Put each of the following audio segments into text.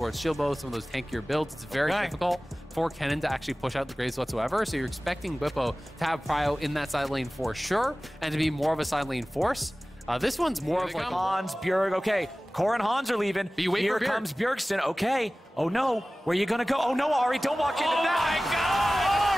towards shield bow, some of those tankier builds. It's very Okay. difficult for Kennen to actually push out the Graves whatsoever. So you're expecting Bwipo to have Prio in that side lane for sure, and to be more of a side lane force. Uh, this one's more Here of like come. a Hans, Bjerg, okay. Core and Hans are leaving. But Here Bjerg. comes Bjergsen, okay. Oh no, where are you gonna go? Oh no, Ahri, don't walk into Oh that.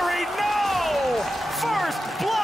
Ahri, no! First blood over to Evil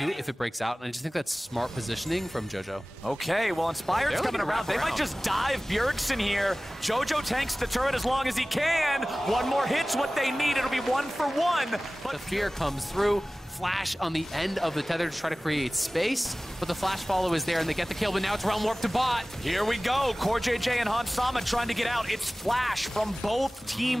Genius. too if it breaks out, and I just think that's smart positioning from JoJo. Okay, well, Inspired's They're coming looking to around. They might just dive Bjergsen here. Jojo tanks the turret as long as he can. One more hit's what they need. It'll be one for one. But The fear comes through. Flash on the end of the tether to try to create space, but the flash follow is there and they get the kill, but now it's realm warp to bot. Here we go. Core JJ and Han Sama trying to get out. It's Flash from both Team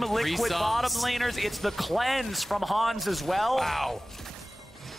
Liquid subs. bottom laners. It's the cleanse from Hans as well. Wow.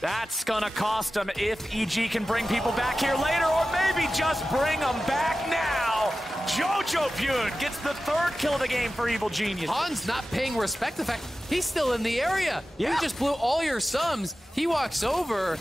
That's gonna cost him if EG can bring people back here later, or maybe just bring them back now. Jojopyun gets the third kill of the game for Evil Genius. Han's not paying respect. The fact he's still in the area. Yeah. You just blew all your sums. He walks over.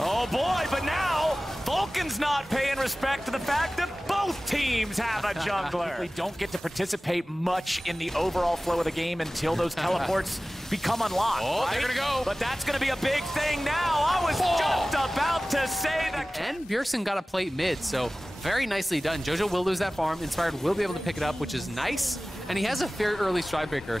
Oh boy, but now Vulcan's not paying respect to the fact that both teams have a jungler. we don't get to participate much in the overall flow of the game until those teleports become unlocked. Oh, they're gonna go. But that's gonna be a big thing now. I was Oh. just about to say that. And Bjergsen got a plate mid, so very nicely done. Jojo will lose that farm. Inspired will be able to pick it up, which is nice. And he has a very early stride breaker,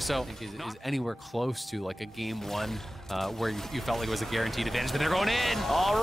so I think is, is anywhere close to like a game one uh, where you, you felt like it was a guaranteed advantage, but they're going in. Alrighty,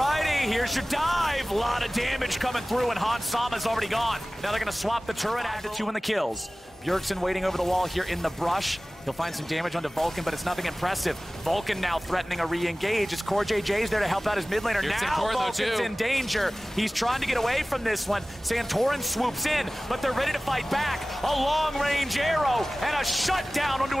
here's your dive. A lot of damage coming through, and Han Sama's already gone. Now they're gonna swap the turret, add the two in the kills. Bjergsen waiting over the wall here in the brush. He'll find some damage onto Vulcan, but it's nothing impressive. Vulcan now threatening a re-engage. It's Core JJ's there to help out his mid laner. Here's now Santorin, Vulcan's in danger. He's trying to get away from this one. Santorin swoops in, but they're ready to fight back. A long-range arrow and a shutdown onto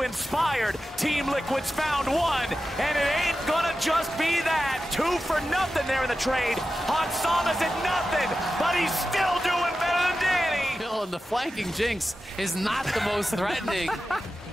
Inspired. Team Liquid's found one, and it ain't gonna just be that. Two for nothing there in the trade. Han Sama's at nothing, but he's still doing better than Danny. And the flanking Jinx is not the most threatening.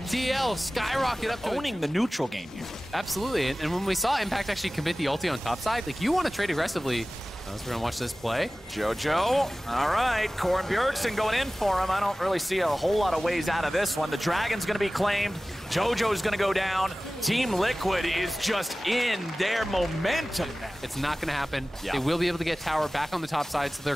TL skyrocket up to Owning the neutral game here. Absolutely, and, and when we saw Impact actually commit the ulti on top side, like you want to trade aggressively. So we're gonna watch this play. Jojo. All right, Corin Bjergsen going in for him. I don't really see a whole lot of ways out of this one. The Dragon's going to be claimed. Jojo's going to go down. Team Liquid is just in their momentum now. It's not gonna happen. Yeah. They will be able to get Tower back on the top side, so they're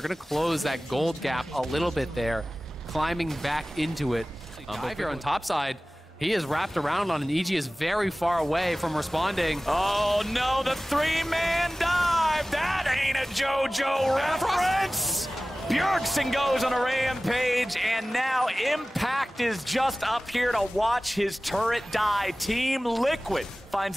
gonna close that gold gap a little bit there, climbing back into it. Um, but if you're on top side, he is wrapped around on an EG is very far away from responding. Oh no, the three-man dive! That ain't a JoJo reference! Bjergsen goes on a rampage, and now Impact is just up here to watch his turret die. Team Liquid finds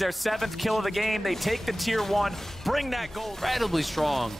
their seventh kill of the game. They take the tier one, bring that gold. Incredibly strong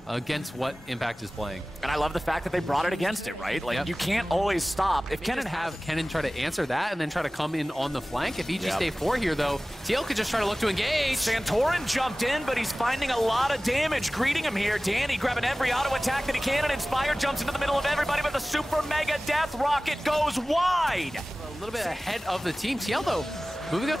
against what Impact is playing. And I love the fact that they brought it against it, right? Like, Yep. you can't always stop. If Kennen have Kennen try to answer that and then try to come in on the flank. If EG Yep. stay four here though, TL could just try to look to engage. Santorin jumped in, but he's finding a lot of damage greeting him here. Danny grabbing every auto attack that he can, and Inspire jumps into the middle of everybody, but the super mega death rocket goes wide. a little bit ahead of the team. TL though, moving up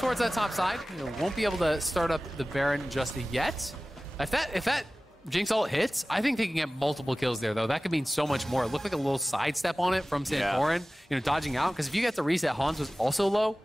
towards that top side, you know, won't be able to start up the Baron just yet. If that if that Jinx ult hits, I think they can get multiple kills there though. That could mean so much more. It looked like a little sidestep on it from Yeah. Santorin, you know, dodging out. Because if you get the reset, Hans was also low.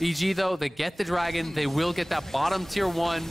EG though, they get the dragon. They will get that bottom tier one,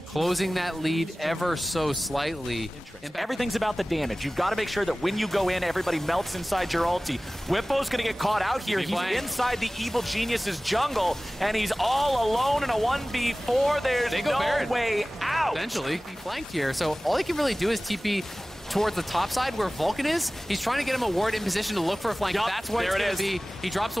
closing that lead ever so slightly. And Everything's about the damage. You've got to make sure that when you go in, everybody melts inside your ulti. Bwipo's going to get caught out here. He's flanked. inside the Evil Genius's jungle, and he's all alone in a 1v4. There's no Baron. way out. Eventually, he flanked here. So all he can really do is TP towards the top side where Vulcan is. He's trying to get him a ward in position to look for a flank. Yup, That's where there it's it going to be. He drops the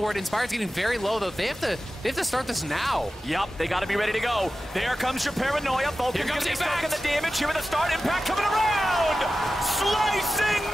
ward. Inspired's getting very low though. They have to. They have to start this now. Yep, they got to be ready to go. There comes your paranoia. Vulcan's going comes to be stuck in the damage. Here with the start. Impact coming around. Slicing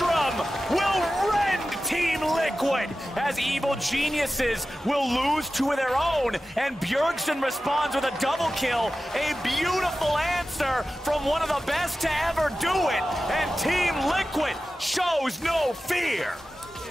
Maelstrom will rend Team Liquid as Evil Geniuses will lose two of their own. And Bjergsen responds with a double kill. A beautiful answer from one of the best to ever do it. And Team Liquid shows no fear.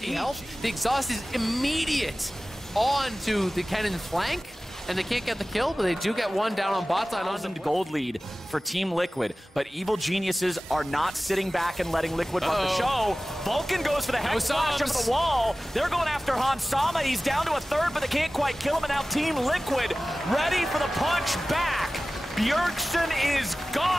The exhaust is immediate onto the Kennen flank. And they can't get the kill, but they do get one down on bot side. On gold lead for Team Liquid, but Evil Geniuses are not sitting back and letting Liquid run the show. Vulcan goes for the hex slash over the wall. They're going after Hans Sama. He's down to a third, but they can't quite kill him. And now Team Liquid ready for the punch back. Bjergsen is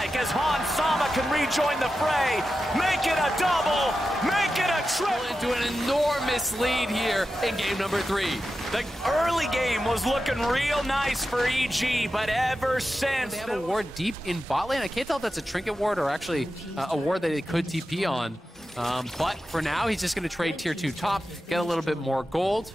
godlike as Hans Sama can rejoin the fray. Make it a double, make it a triple. Into an enormous lead here in game number three. The early game was looking real nice for EG, but ever since... They have a ward deep in bot lane. I can't tell if that's a trinket ward or actually uh, a ward that they could TP on. Um, but for now, he's just going to trade tier 2 top, get a little bit more gold.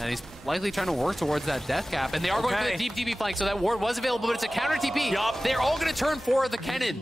And he's likely trying to work towards that death cap. And they are okay. going for the deep TP flank, so that ward was available, but it's a counter TP. Yup. They're all going to turn for the Kennen.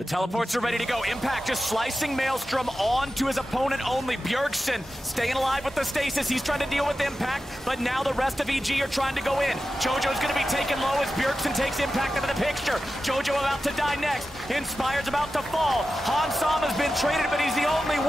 The teleports are ready to go. Impact just slicing Maelstrom onto his opponent only. Bjergsen staying alive with the stasis. He's trying to deal with Impact, but now the rest of EG are trying to go in. Jojo's going to be taken low as Bjergsen takes Impact out of the picture. Jojo about to die next. Inspired's about to fall. Hans Sama's been traded, but he's the only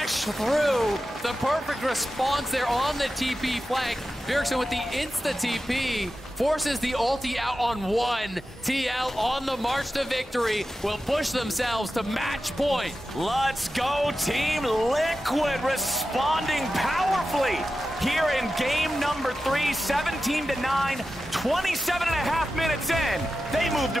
crushed through the perfect response there on the TP flank. Bjergsen with the insta-TP forces the ulti out on one. TL on the march to victory will push themselves to match point. Let's go, Team Liquid, responding powerfully here in game number three, 17 to 9, 27 and a half minutes in. They move to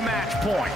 match point.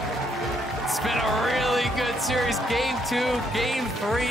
It's been a really good series. Game two, game three.